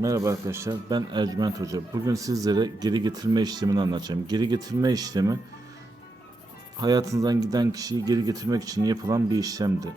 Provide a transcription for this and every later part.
Merhaba arkadaşlar, ben Ercüment Hoca. Bugün sizlere geri getirme işlemini anlatacağım. Geri getirme işlemi, hayatınızdan giden kişiyi geri getirmek için yapılan bir işlemdir.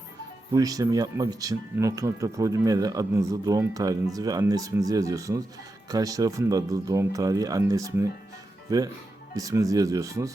Bu işlemi yapmak için nokta nokta koyduğum yere adınızı, doğum tarihinizi ve anne isminizi yazıyorsunuz. Karşı tarafın da adı, doğum tarihi, anne ismini ve isminizi yazıyorsunuz.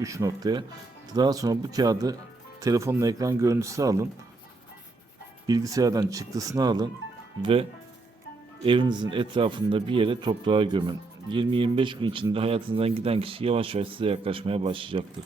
Üç noktaya. Daha sonra bu kağıdı telefonla ekran görüntüsü alın. Bilgisayardan çıktısını alın ve evinizin etrafında bir yere toprağa gömün. 20-25 gün içinde hayatınızdan giden kişi yavaş yavaş size yaklaşmaya başlayacaktır.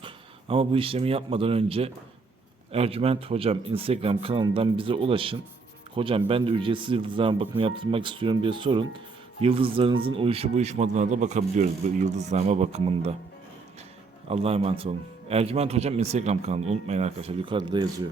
Ama bu işlemi yapmadan önce Ercüment Hocam Instagram kanalından bize ulaşın. Hocam ben de ücretsiz yıldızlarına bakımı yaptırmak istiyorum diye sorun. Yıldızlarınızın uyuşup uyuşmadığına da bakabiliyoruz bu yıldızlarma bakımında. Allah'a emanet olun. Ercüment Hocam Instagram kanalı unutmayın arkadaşlar yukarıda da yazıyor.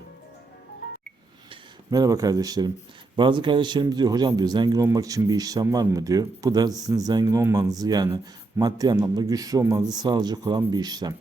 Merhaba kardeşlerim. Bazı kardeşlerimiz diyor hocam diyor zengin olmak için bir işlem var mı diyor. Bu da sizin zengin olmanızı yani maddi anlamda güçlü olmanızı sağlayacak olan bir işlem.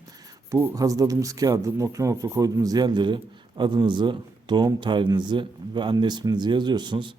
Bu hazırladığımız kağıdı nokta nokta koyduğumuz yerleri adınızı, doğum tarihinizi ve anne isminizi yazıyorsunuz.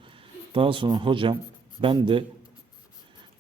Daha sonra hocam ben de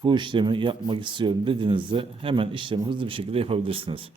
bu işlemi yapmak istiyorum dediğinizde hemen işlemi hızlı bir şekilde yapabilirsiniz.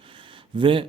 Ve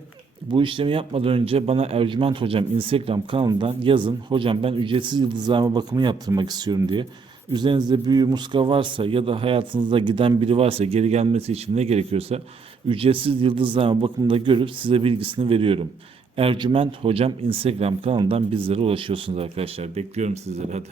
bu işlemi yapmadan önce bana Ercüment Hocam Instagram kanalından yazın. Hocam ben ücretsiz yıldızlarma bakımı yaptırmak istiyorum diye. Üzerinizde büyü muska varsa ya da hayatınızda giden biri varsa geri gelmesi için ne gerekiyorsa ücretsiz yıldızlarma bakımında görüp size bilgisini veriyorum. Ercüment Hocam Instagram kanalından bizlere ulaşıyorsunuz arkadaşlar. Bekliyorum sizleri hadi.